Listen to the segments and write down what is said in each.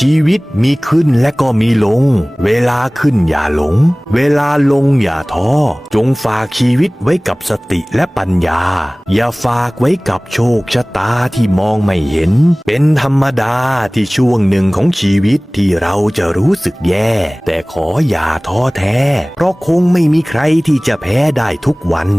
ชีวิตมีขึ้นและก็มีลง เวลาขึ้นอย่าหลง เวลาลงอย่าท้อ จงฝากชีวิตไว้กับสติและปัญญา อย่าฝากไว้กับโชคชะตาที่มองไม่เห็น เป็นธรรมดาที่ช่วงหนึ่งของชีวิตที่เราจะรู้สึกแย่ แต่ขออย่าท้อแท้ เพราะคงไม่มีใครที่จะแพ้ได้ทุกวัน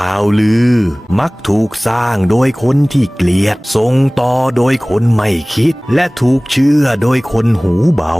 ข่าวลือ มักถูกสร้างโดยคนที่เกลียดส่งต่อโดยคนไม่คิด และถูกเชื่อโดยคนหูเบา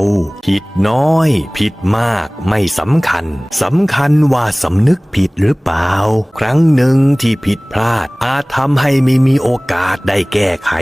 ผิดน้อย ผิดมากไม่สำคัญสำคัญว่าสำนึกผิดหรือเปล่า ครั้งหนึ่งที่ผิดพลาด อาจทำให้ไม่มีโอกาสได้แก้ไข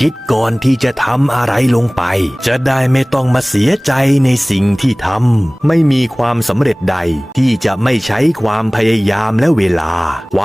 คิดก่อนที่จะทำอะไรลงไป จะได้ไม่ต้องมาเสียใจในสิ่งที่ทำไม่มีความสำเร็จใดที่จะไม่ใช้ความพยายามและเวลา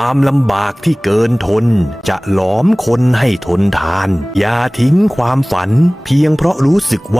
ความลำบากที่เกินทน จะหลอมคนให้ทนทาน อย่าทิ้งความฝันเพียงเพราะรู้สึกว่า